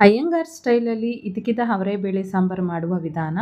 ಅಯ್ಯಂಗಾರ್ ಸ್ಟೈಲಲ್ಲಿ ಇದಕ್ಕಿದ್ದ ಅವರೆಬೇಳೆ ಸಾಂಬಾರು ಮಾಡುವ ವಿಧಾನ.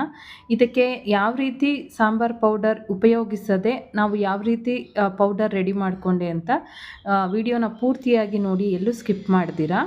ಇದಕ್ಕೆ ಯಾವ ರೀತಿ ಸಾಂಬಾರು ಪೌಡರ್ ಉಪಯೋಗಿಸದೆ ನಾವು ಯಾವ ರೀತಿ ಪೌಡರ್ ರೆಡಿ ಮಾಡಿಕೊಂಡೆ ಅಂತ ವಿಡಿಯೋನ ಪೂರ್ತಿಯಾಗಿ ನೋಡಿ ಎಲ್ಲೂ ಸ್ಕಿಪ್ ಮಾಡ್ದಿರಾ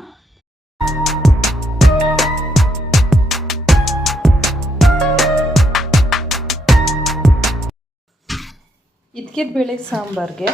ಇದ್ಕಿದ ಬೇಳೆ ಸಾಂಬಾರಿಗೆ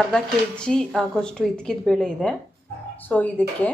ಅರ್ಧ ಕೆ ಜಿ ಆಗೋಷ್ಟು ಇದ್ಕಿದ ಬೇಳೆ ಇದೆ. ಸೊ ಇದಕ್ಕೆ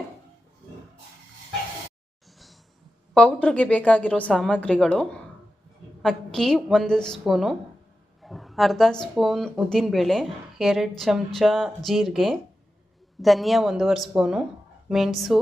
ಪೌಡ್ರಿಗೆ ಬೇಕಾಗಿರೋ ಸಾಮಗ್ರಿಗಳು, ಅಕ್ಕಿ ಒಂದು ಸ್ಪೂನು, ಅರ್ಧ ಸ್ಪೂನ್ ಉದ್ದಿನಬೇಳೆ, ಎರಡು ಚಮಚ ಜೀರಿಗೆ, ಧನಿಯಾ ಒಂದೂವರೆ ಸ್ಪೂನು, ಮೆಣಸು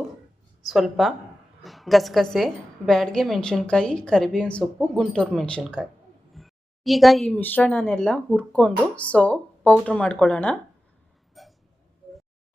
ಸ್ವಲ್ಪ, ಗಸಗಸೆ, ಬ್ಯಾಡಗೆ ಮೆಣಸಿನ್ಕಾಯಿ, ಕರಿಬೇವಿನ ಸೊಪ್ಪು, ಗುಂಟೂರು ಮೆಣಸಿನ್ಕಾಯಿ. ಈಗ ಈ ಮಿಶ್ರಣನೆಲ್ಲ ಹುರ್ಕೊಂಡು, ಸೋ, ಪೌಡ್ರ್ ಮಾಡ್ಕೊಳ್ಳೋಣ.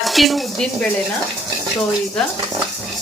ಅಕ್ಕಿನೂ ಉದ್ದಿನ ಬೇಳೆನ? ಸೊ ಈಗ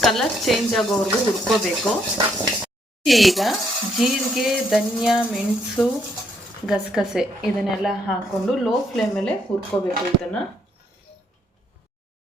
ಕಲರ್ ಚೇಂಜ್ ಆಗೋವರೆಗೂ ಹುರ್ಕೋಬೇಕು. ಈಗ ಜೀರಿಗೆ, ಧನಿಯಾ, ಮೆಣಸು, ಗಸಗಸೆ ಇದನ್ನೆಲ್ಲ ಹಾಕ್ಕೊಂಡು ಲೋ ಫ್ಲೇಮಲ್ಲೇ ಹುರ್ಕೋಬೇಕು ಇದನ್ನು.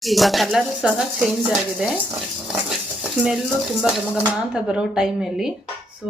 ಈಗ ಕಲರ್ ಸಹ ಚೇಂಜ್ ಆಗಿದೆ. ಸ್ಮೆಲ್ಲು ತುಂಬ ಘಮ ಘಮ ಅಂತ ಬರೋ ಟೈಮಲ್ಲಿ ಸೊ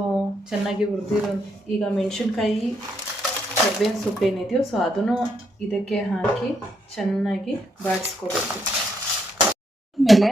ಚೆನ್ನಾಗಿ ಹುರಿದಿರೋ ಈಗ ಮೆಣಸಿನ್ಕಾಯಿ ಕರ್ಬೇವಿನ ಸೊಪ್ಪು ಏನಿದೆಯೋ ಸೊ ಅದನ್ನು ಇದಕ್ಕೆ ಹಾಕಿ ಚೆನ್ನಾಗಿ ಬಾಡಿಸ್ಕೋಬೇಕು. ಆಮೇಲೆ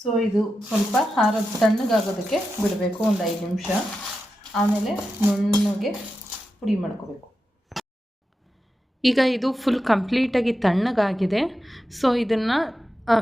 ಸೊ ಇದು ಸ್ವಲ್ಪ ಹಾರದ ತಣ್ಣಗಾಗೋದಕ್ಕೆ ಬಿಡಬೇಕು, ಒಂದು ಐದು ನಿಮಿಷ. ಆಮೇಲೆ ನುಣ್ಣಗೆ ಪುಡಿ ಮಾಡ್ಕೋಬೇಕು. ಈಗ ಇದು ಫುಲ್ ಕಂಪ್ಲೀಟಾಗಿ ತಣ್ಣಗಾಗಿದೆ. ಸೊ ಇದನ್ನು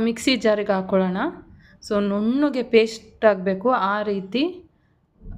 ಮಿಕ್ಸಿ ಜಾರಿಗೆ ಹಾಕ್ಕೊಳ್ಳೋಣ ಸೊ ನುಣ್ಣಗೆ ಪೇಸ್ಟ್ ಆಗಬೇಕು ಆ ರೀತಿ.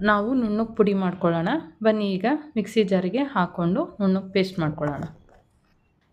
ನಾವು ನುಣ್ಣಗೆ ಪುಡಿ ಮಾಡ್ಕೊಳ್ಳೋಣ. ಬನ್ನಿ ಈಗ ಮಿಕ್ಸಿ ಜಾರಿಗೆ ಹಾಕ್ಕೊಂಡು ನುಣ್ಣಗೆ ಪೇಸ್ಟ್ ಮಾಡ್ಕೊಳ್ಳೋಣ.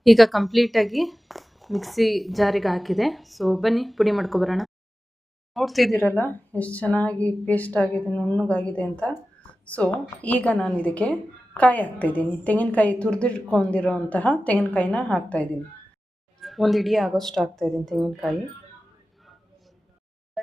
ಈಗ ಕಂಪ್ಲೀಟಾಗಿ ಮಿಕ್ಸಿ ಜಾರಿಗೆ ಹಾಕಿದೆ. ಸೊ, ಬನ್ನಿ ಪುಡಿ ಮಾಡ್ಕೊಬರೋಣ. ನೋಡ್ತಿದ್ದೀರಲ್ಲ, ಎಷ್ಟು ಚೆನ್ನಾಗಿ ಪೇಸ್ಟ್ ಆಗಿದೆ ನುಣ್ಣಗಾಗಿದೆ ಅಂತ. ಸೊ, ಈಗ ನಾನು ಇದಕ್ಕೆ ಕಾಯಿ ಹಾಕ್ತಾಯಿದ್ದೀನಿ ತೆಂಗಿನಕಾಯಿ ತುರಿದಿಟ್ಕೊಂಡಿರೋ ಅಂತಹ ತೆಂಗಿನಕಾಯಿನ ಹಾಕ್ತಾಯಿದ್ದೀನಿ ಒಂದು ಇಡೀ ಆಗೋಷ್ಟು ಹಾಕ್ತಾಯಿದ್ದೀನಿ ತೆಂಗಿನಕಾಯಿ.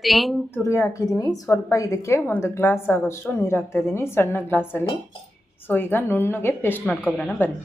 ತೇನ್ ತುರಿ ಹಾಕಿದ್ದೀನಿ. ಸ್ವಲ್ಪ ಇದಕ್ಕೆ ಒಂದು ಗ್ಲಾಸ್ ಆಗೋಷ್ಟು ನೀರು ಹಾಕ್ತಾಯಿದ್ದೀನಿ ಸಣ್ಣ ಗ್ಲಾಸಲ್ಲಿ. ಸೊ ಈಗ ನುಣ್ಣಗೆ ಪೇಸ್ಟ್ ಮಾಡ್ಕೊಬರೋಣ. ಬನ್ನಿ.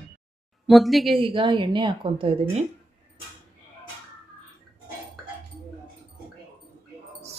ಮೊದಲಿಗೆ ಈಗ ಎಣ್ಣೆ ಹಾಕ್ಕೊತಾ ಇದ್ದೀನಿ.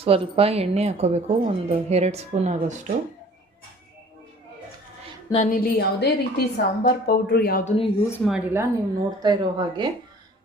ಸ್ವಲ್ಪ ಎಣ್ಣೆ ಹಾಕೋಬೇಕು. ಒಂದು ಎರಡು ಸ್ಪೂನ್ ಆಗೋಷ್ಟು. ನಾನಿಲ್ಲಿ ಯಾವುದೇ ರೀತಿ ಸಾಂಬಾರ್ ಪೌಡ್ರು ಯಾವುದೂ ಯೂಸ್ ಮಾಡಿಲ್ಲ. ನೀವು ನೋಡ್ತಾ ಇರೋ ಹಾಗೆ.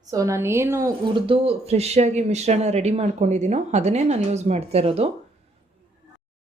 ಸೊ ನಾನೇನು ಹುರಿದು ಫ್ರೆಶ್ಶಾಗಿ ಮಿಶ್ರಣ ರೆಡಿ ಮಾಡ್ಕೊಂಡಿದ್ದೀನೋ ಅದನ್ನೇ ನಾನು ಯೂಸ್ ಮಾಡ್ತಾ ಇರೋದು.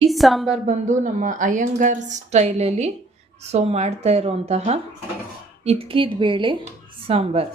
ಈ ಸಾಂಬಾರು ಬಂದು ನಮ್ಮ ಅಯ್ಯಂಗಾರ್ ಸ್ಟೈಲಲ್ಲಿ ಸೊ ಮಾಡ್ತಾ ಇರೋಂತಹ ಇದ್ಕಿದ ಬೇಳೆ ಸಾಂಬಾರು.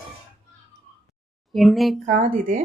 ಎಣ್ಣೆ ಕಾದಿದೆ.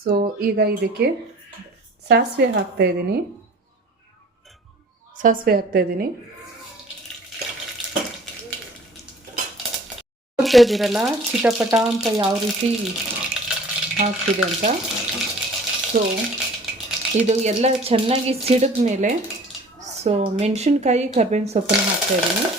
ಸೊ ಈಗ ಇದಕ್ಕೆ ಸಾಸಿವೆ ಹಾಕ್ತಾಯಿದ್ದೀನಿ ಸಾಸಿವೆ ಹಾಕ್ತಾಯಿದ್ದೀನಿ ನೋಡ್ತಾ ಇದ್ದೀರಲ್ಲ ಚಿಟಪಟ ಅಂತ ಯಾವ ರೀತಿ ಆಗ್ತಿದೆ ಅಂತ. ಸೊ ಇದು ಎಲ್ಲ ಚೆನ್ನಾಗಿ ಸಿಡಿದ ಮೇಲೆ ಸೊ ಮೆಣಸಿನ್ಕಾಯಿ ಕರ್ಬೇವಿನ ಸೊಪ್ಪನ್ನು ಹಾಕ್ತಾಯಿದ್ದೀನಿ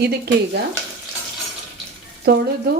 ಇದಕ್ಕೆ ಈಗ ತೊಳೆದು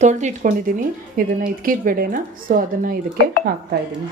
ತೊಳೆದು ಇಟ್ಕೊಂಡಿದ್ದೀನಿ ಇದನ್ನು ಇದ್ಕಿದ ಬೇಳೆನ ಸೊ ಅದನ್ನು ಇದಕ್ಕೆ ಹಾಕ್ತಾಯಿದ್ದೀನಿ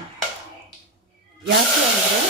ಯಾಕೆ ಅಂದರೆ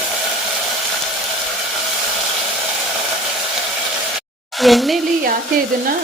ಎಣ್ಣೆಲಿ ಯಾಕೆ ಇದನ್ನು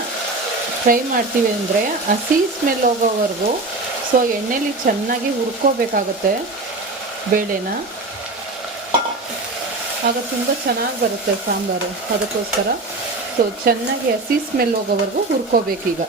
ಫ್ರೈ ಮಾಡ್ತೀವಿ ಅಂದರೆ ಹಸಿ ಸ್ಮೆಲ್ ಹೋಗೋವರೆಗೂ ಸೊ ಎಣ್ಣೆಲಿ ಚೆನ್ನಾಗಿ ಹುರ್ಕೋಬೇಕಾಗುತ್ತೆ ಬೇಳೆನ. ಆಗ ತುಂಬ ಚೆನ್ನಾಗಿ ಬರುತ್ತೆ ಸಾಂಬಾರು. ಅದಕ್ಕೋಸ್ಕರ ಸೊ ಚೆನ್ನಾಗಿ ಹಸಿ ಸ್ಮೆಲ್ ಹೋಗೋವರೆಗೂ ಹುರ್ಕೋಬೇಕೀಗ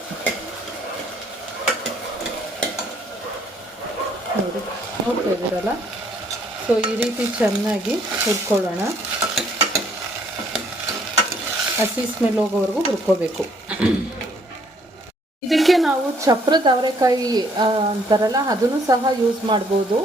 ನೋಡಿ, ನೋಡ್ತಾ ಇದ್ದೀರಲ್ಲ? ಸೊ ಈ ರೀತಿ ಚೆನ್ನಾಗಿ ಹುರ್ಕೊಳ್ಳೋಣ. ಹಸಿ ಸ್ಮೆಲ್ ಹೋಗೋವರೆಗೂ ಹುರ್ಕೋಬೇಕು. ಇದಕ್ಕೆ ನಾವು ಚಪ್ರದ ಅವರೆಕಾಯಿ ಅಂತಾರಲ್ಲ, ಅದನ್ನು ಸಹ ಯೂಸ್ ಮಾಡ್ಬೋದು.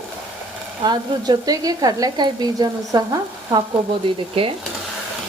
ಅದ್ರ ಜೊತೆಗೆ ಕಡಲೆಕಾಯಿ ಬೀಜನೂ ಸಹ ಹಾಕ್ಕೋಬೋದು ಇದಕ್ಕೆ.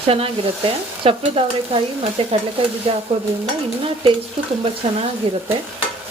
ಚೆನ್ನಾಗಿರುತ್ತೆ. ಚಪ್ರದ ಅವರೆಕಾಯಿ ಮತ್ತು ಕಡಲೆಕಾಯಿ ಬೀಜ ಹಾಕೋದ್ರಿಂದ ಇನ್ನೂ ಟೇಸ್ಟು ತುಂಬ ಚೆನ್ನಾಗಿರುತ್ತೆ.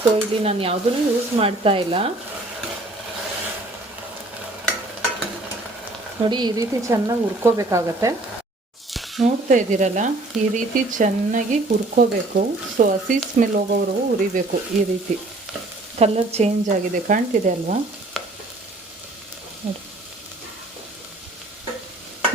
ಸೊ ಇಲ್ಲಿ ನಾನು ಯಾವುದನ್ನು ಯೂಸ್ ಮಾಡ್ತಾ ಇಲ್ಲ. ನೋಡಿ, ಈ ರೀತಿ ಚೆನ್ನಾಗಿ ಹುರ್ಕೋಬೇಕಾಗತ್ತೆ. ನೋಡ್ತಾ ಇದ್ದೀರಲ್ಲ, ಈ ರೀತಿ ಚೆನ್ನಾಗಿ ಹುರ್ಕೋಬೇಕು. ಸೊ ಹಸಿ ಸ್ಮೆಲ್ ಹೋಗೋರು ಹುರಿಬೇಕು ಈ ರೀತಿ. ಕಲರ್ ಚೇಂಜ್ ಆಗಿದೆ. ಕಾಣ್ತಿದೆ ಅಲ್ವಾ?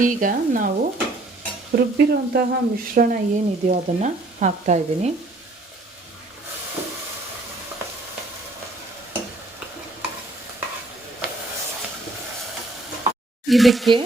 ಈಗ ನಾವು ರುಬ್ಬಿರುವಂತಹ ಮಿಶ್ರಣ ಏನಿದೆಯೋ ಅದನ್ನು ಹಾಕ್ತಾಯಿದ್ದೀನಿ ಇದಕ್ಕೆ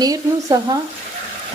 ನೀರನ್ನು ಸಹ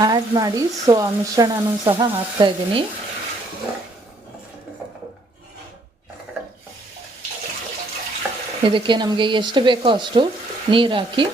ಆ್ಯಡ್ ಮಾಡಿ ಸೊ ಆ ಮಿಶ್ರಣನೂ ಸಹ ಹಾಕ್ತಾ ಇದ್ದೀನಿ. ಇದಕ್ಕೆ ನಮಗೆ ಎಷ್ಟು ಬೇಕೋ ಅಷ್ಟು ನೀರು ಹಾಕಿ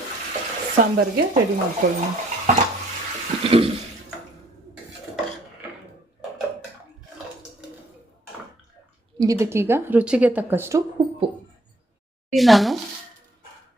ಸಾಂಬಾರಿಗೆ ರೆಡಿ ಮಾಡ್ಕೊಳ್ಳೋಣ. ಇದಕ್ಕೀಗ ರುಚಿಗೆ ತಕ್ಕಷ್ಟು ಉಪ್ಪು. ನಾನು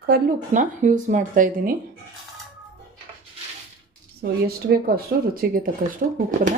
ಕಲ್ಲುಪ್ಪನ್ನ ಯೂಸ್ ಮಾಡ್ತಾ ಇದ್ದೀನಿ. ಸೊ ಎಷ್ಟು ಬೇಕೋ ಅಷ್ಟು ರುಚಿಗೆ ತಕ್ಕಷ್ಟು ಉಪ್ಪನ್ನ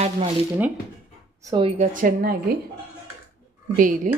ಆ್ಯಡ್ ಮಾಡಿದ್ದೀನಿ. ಸೊ ಈಗ ಚೆನ್ನಾಗಿ ಬೇಯಲಿ.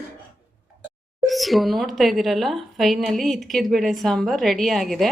ಸೊ ನೋಡ್ತಾ ಇದ್ದೀರಲ್ಲ ಫೈನಲಿ ಇದ್ಕಿದ ಬೇಳೆ ಸಾಂಬಾರು ರೆಡಿ ಆಗಿದೆ.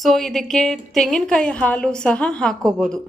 ಸೊ ಇದಕ್ಕೆ ತೆಂಗಿನಕಾಯಿ ಹಾಲು ಸಹ ಹಾಕೋಬೋದು.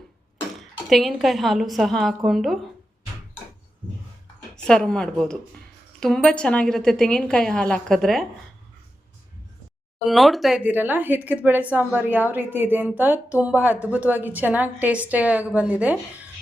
ತೆಂಗಿನಕಾಯಿ ಹಾಲು ಸಹ ಹಾಕ್ಕೊಂಡು ಸರ್ವ್ ಮಾಡ್ಬೋದು. ತುಂಬ ಚೆನ್ನಾಗಿರುತ್ತೆ ತೆಂಗಿನಕಾಯಿ ಹಾಲು ಹಾಕಿದ್ರೆ. ನೋಡ್ತಾ ಇದ್ದೀರಲ್ಲ, ಹಿತ್ಕಿದ ಬೇಳೆ ಸಾಂಬಾರು ಯಾವ ರೀತಿ ಇದೆ ಅಂತ ತುಂಬ ಅದ್ಭುತವಾಗಿ ಚೆನ್ನಾಗಿ ಟೇಸ್ಟಿಯಾಗಿ ಬಂದಿದೆ.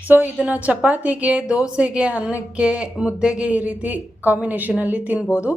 ಸೊ ಇದನ್ನು ಚಪಾತಿಗೆ, ದೋಸೆಗೆ, ಅನ್ನಕ್ಕೆ, ಮುದ್ದೆಗೆ ಈ ರೀತಿ ಕಾಂಬಿನೇಷನಲ್ಲಿ ತಿನ್ಬೋದು.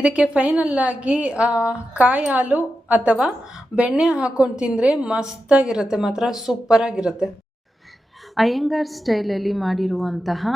ಇದಕ್ಕೆ ಫೈನಲ್ಲಾಗಿ ಕಾಯಿ ಹಾಲು ಅಥವಾ ಬೆಣ್ಣೆ ಹಾಕ್ಕೊಂಡು ತಿಂದರೆ ಮಸ್ತಾಗಿರುತ್ತೆ, ಮಾತ್ರ ಸೂಪರಾಗಿರುತ್ತೆ. ಅಯ್ಯಂಗಾರ್ ಸ್ಟೈಲಲ್ಲಿ ಮಾಡಿರುವಂತಹ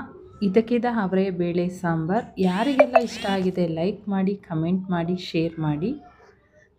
ಇದಕ್ಕಿದ ಅವರೇ ಬೇಳೆ ಸಾಂಬಾರ್. ಯಾರಿಗೆಲ್ಲ ಇಷ್ಟ ಆಗಿದೆ ಲೈಕ್ ಮಾಡಿ ಕಮೆಂಟ್ ಮಾಡಿ ಶೇರ್ ಮಾಡಿ.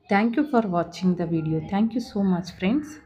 Thank you for watching the video. Thank you so much friends.